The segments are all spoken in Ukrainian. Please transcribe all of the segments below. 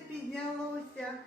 піднялося,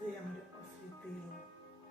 землю освітило.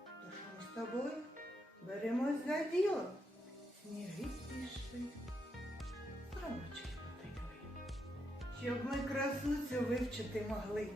Тож ми з тобою беремось за діло. Сніги пішли, струмочки потекли. Щоб ми красу цю вивчити могли.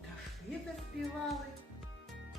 Пташки заспівали,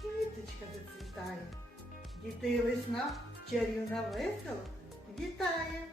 квіточка зацвітає. Дітей весна чарівна весело вітає.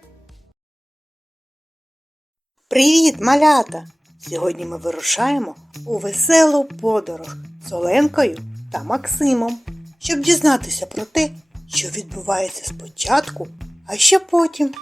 Привіт, малята! Сьогодні ми вирушаємо у веселу подорож з Оленкою та Максимом, щоб дізнатися про те, що відбувається спочатку, а ще потім.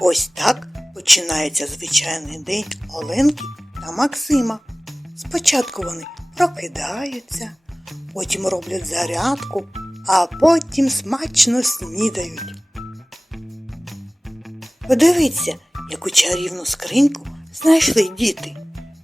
Ось так починається звичайний день Оленки та Максима. Спочатку вони прокидаються, потім роблять зарядку, а потім смачно снідають. Подивіться, яку чарівну скриньку знайшли діти.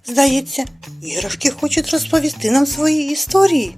Здається, іграшки хочуть розповісти нам свої історії.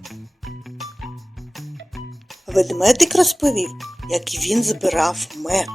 Ведмедик розповів, як він збирав мед.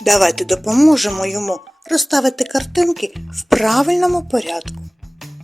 Давайте допоможемо йому розставити картинки в правильному порядку.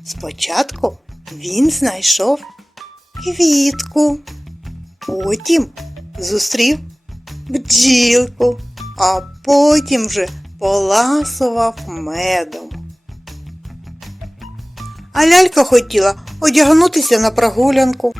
Спочатку він знайшов квітку, потім зустрів бджілку, а потім вже поласував медом. А лялька хотіла одягнутися на прогулянку.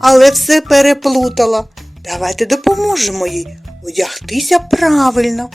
Але все переплутала. Давайте допоможемо їй одягтися правильно.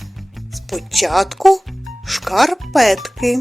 Спочатку шкарпетки,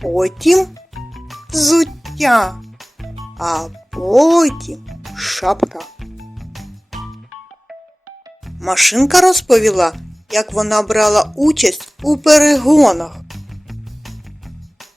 потім взуття, а потім шапка. Машинка розповіла, як вона брала участь у перегонах.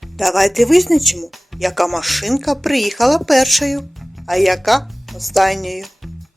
Давайте визначимо, яка машинка приїхала першою, а яка останньою.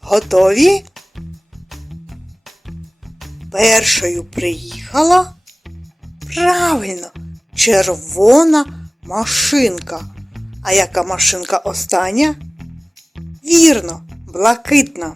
Готові? Першою приїхала правильно червона машинка. А яка машинка остання? Вірно, блакитна.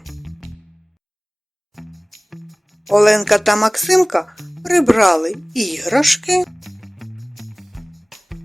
Оленка та Максимка прибрали іграшки,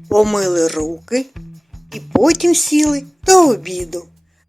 помили руки і потім сіли до обіду.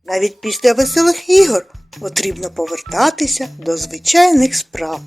Навіть після веселих ігор потрібно повертатися до звичайних справ.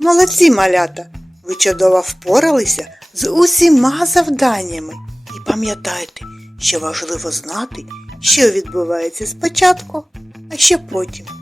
Молодці малята! Ви чудово впоралися з усіма завданнями. І пам'ятайте, що важливо знати, що відбувається спочатку, а що потім.